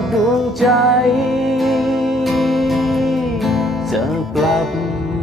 ดดวงใจ จะกลับ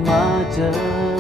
มาเจอ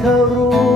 เธอรู้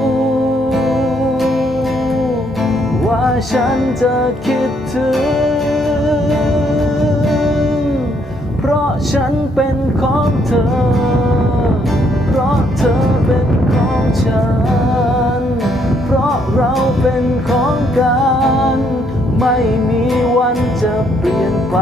ว่าฉันจะคิดถึง เพราะฉันเป็นของเธอ เพราะเธอเป็นของฉัน เพราะเราเป็นของกัน ไม่มีวันจะเปลี่ยนไป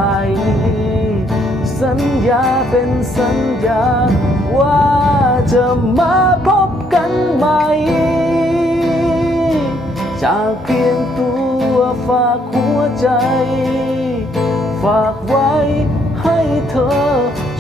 สัญญาเป็นสัญญาว่าจะมาพบ กันใหม่ จากเพียงตัวฝากหัวใจ ฝากไว้ให้เธอ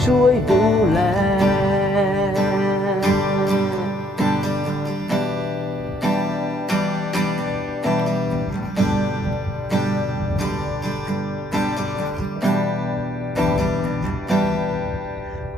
ช่วยดูแล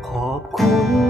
ขอบคุณ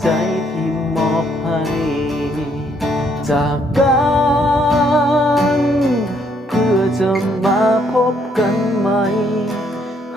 ใจที่มอบให้จากกันเพื่อจะมาพบกันใหม่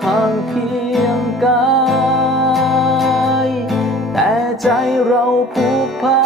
ห่างเพียงกายแต่ใจเราผูกพั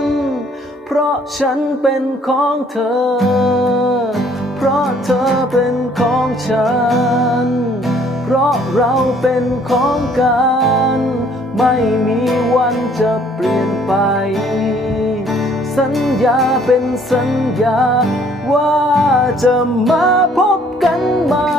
นเพราะฉันเป็นของเธอ เพราะเธอเป็นของฉัน เพราะเราเป็นของกัน ไม่มีวันจะเปลี่ยนไป สัญญาเป็นสัญญา ว่าจะมาพบกันใหม่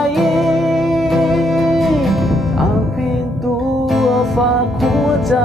เอาเพียงตัวฝากหัวใจ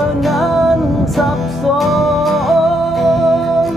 อนั้นสับสน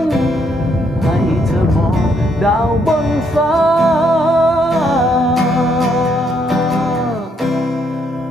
ให้เธอมองดาวบนฟ้า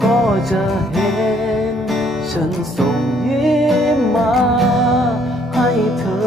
ก็จะเห็น ฉันส่งยิ้มมาให้เธอ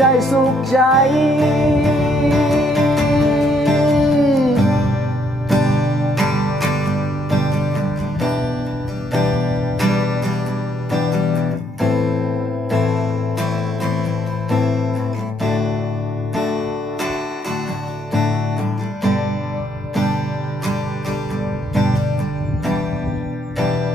ได้สุขใจ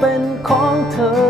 เป็นของเธอ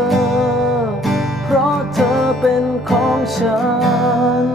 เพราะเธอเป็นของฉัน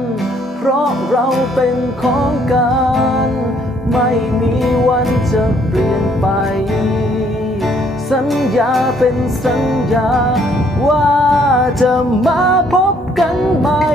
เพราะเราเป็นของกัน ไม่มีวันจะเปลี่ยนไป สัญญาเป็นสัญญา ว่าจะมาพบกันใหม่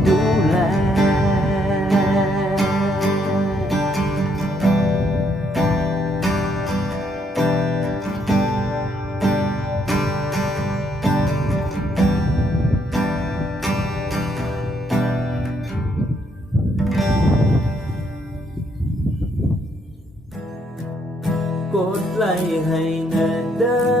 ล้ให้แน่เด้อ